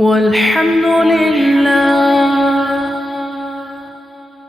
والحمد لله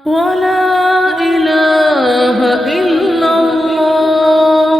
ولا إله إلا الله.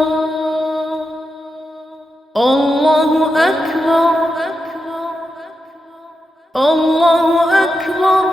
الله أكبر. الله أكبر.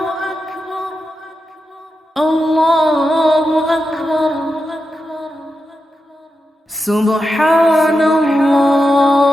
الله أكبر. سبحان الله.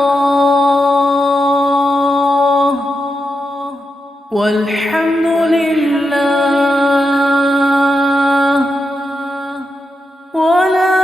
والحمد لله ولا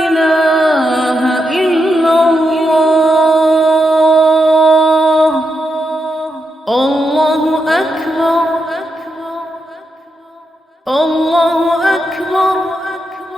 إله إلا الله. الله أكبر. الله أكبر. أكبر.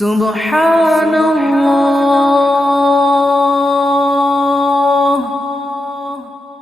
سبحان الله.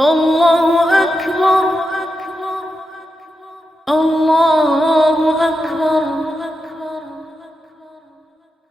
الله أكبر. الله أكبر.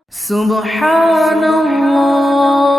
سبحان الله.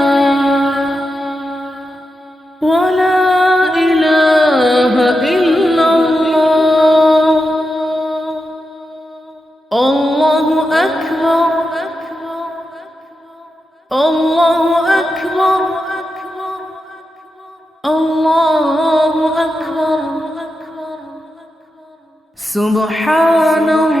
سبحان الله.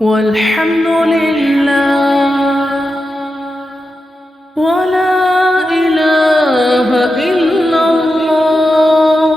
والحمد لله ولا إله إلا الله.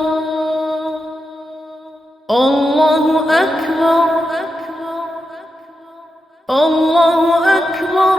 الله أكبر. الله أكبر.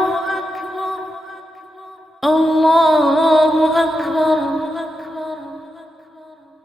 الله أكبر.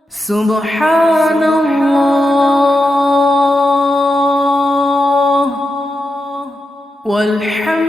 سبحان الله. والحمد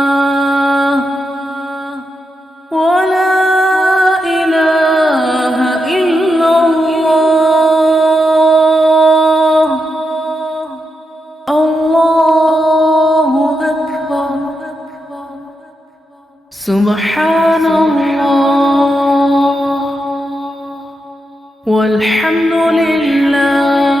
والحمد لله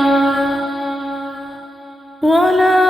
ولا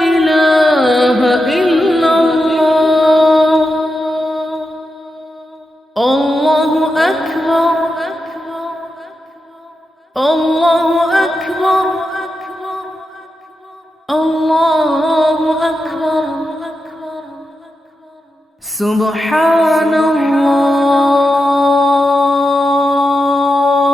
إله إلا الله. الله أكبر. الله أكبر. الله أكبر. سبحان الله.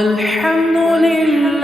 والحمد لله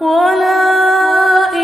ولا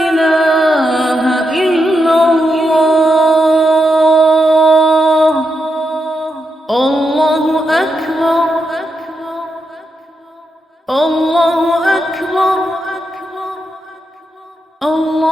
إله إلا الله. الله أكبر. الله أكبر. الله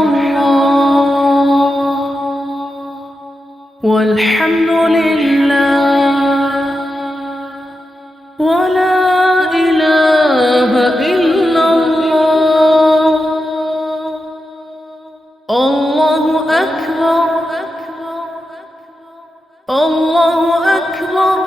الله أكبر.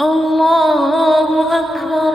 الله أكبر.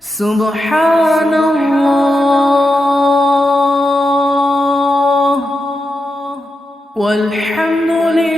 سبحان الله. والحمد لله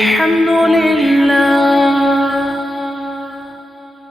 والحمد لله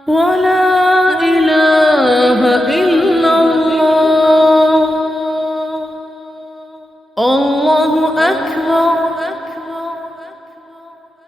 ولا إله إلا الله. الله أكبر.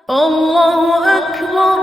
الله أكبر.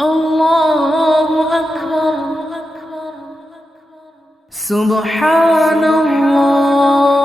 الله أكبر. سبحان الله.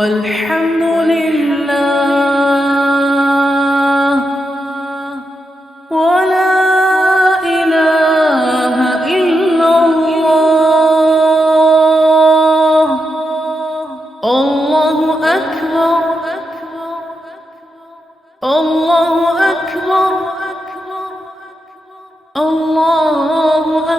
والحمد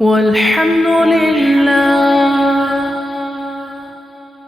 والحمد لله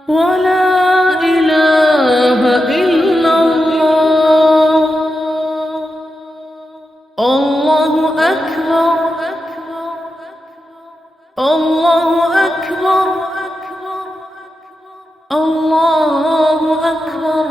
ولا إله إلا الله الله أكبر الله أكبر الله أكبر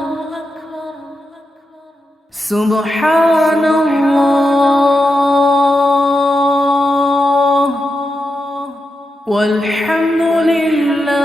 سبحان الله والحمد لله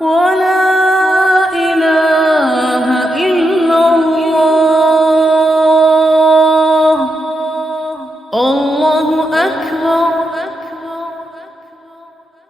ولا إله إلا الله. الله أكبر.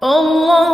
الله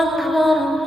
আকবার